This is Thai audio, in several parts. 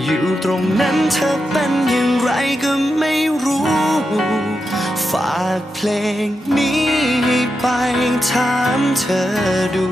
อยู่ตรงนั้นเธอเป็นอย่างไรก็ไม่รู้ ฝากเพลงนี้ไปถามเธอดู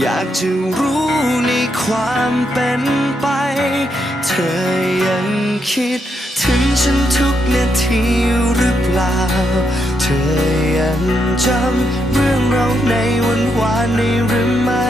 อยากจะรู้ในความเป็นไป เธอยังคิดถึงฉันทุกนาทีหรือเปล่า อยังจำเรื่องเราในวันวานนี้หรือไม่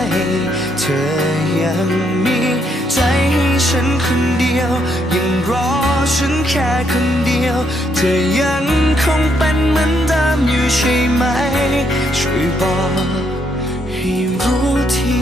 เธอยังมีใจให้ฉันคนเดียว ยังรอฉันแค่คนเดียว เธอยังคงเป็นเหมือนเดิมอยู่ใช่ไหม ช่วยบอกให้รู้ที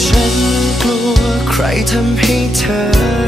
ฉันกลัวใครทำให้เธอ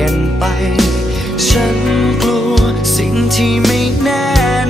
ยนไป ฉันกลัวสิ่งที่ไม่แน่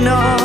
นอน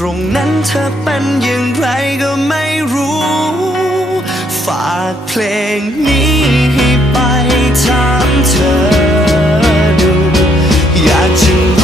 ตรงนั้นเธอเป็นอย่างไรก็ไม่รู้ ฝากเพลงนี้ให้ไปถามเธอดู อยากจะ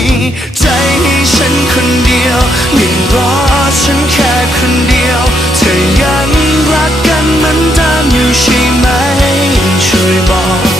มีใจให้ฉันคนเดียวยังรอฉันแค่คนเดียว เธอยังรักกันเหมือนเดิมอยู่ใช่ไหมช่วยบอก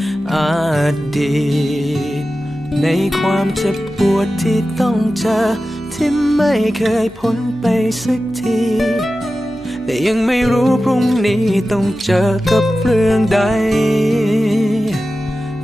อดีต ในความเจ็บปวดที่ต้องเจอ ที่ไม่เคยพ้นไปสักที แต่ยังไม่รู้พรุ่งนี้ต้องเจอกับเรื่องใด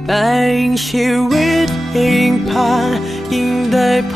แต่ยิ่งชีวิตยิ่งผ่านยิ่งได้พ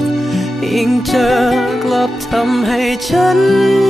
บยิ่งเจอกลับทำให้ฉัน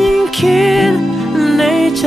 ยิ่งคิดในใจ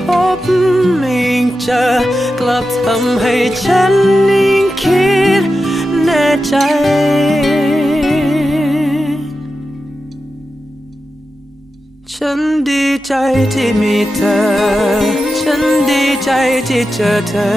พบยิ่งเจอกลับทำให้ฉันยิ่งคิดแน่ใจฉันดีใจที่มีเธอ ฉันดีใจที่เจอเธอ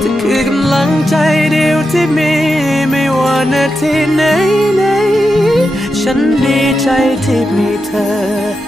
เธอคือกำลังใจเดียวที่มี ไม่ว่านาทีไหนไหนๆฉันดีใจที่มีเธอ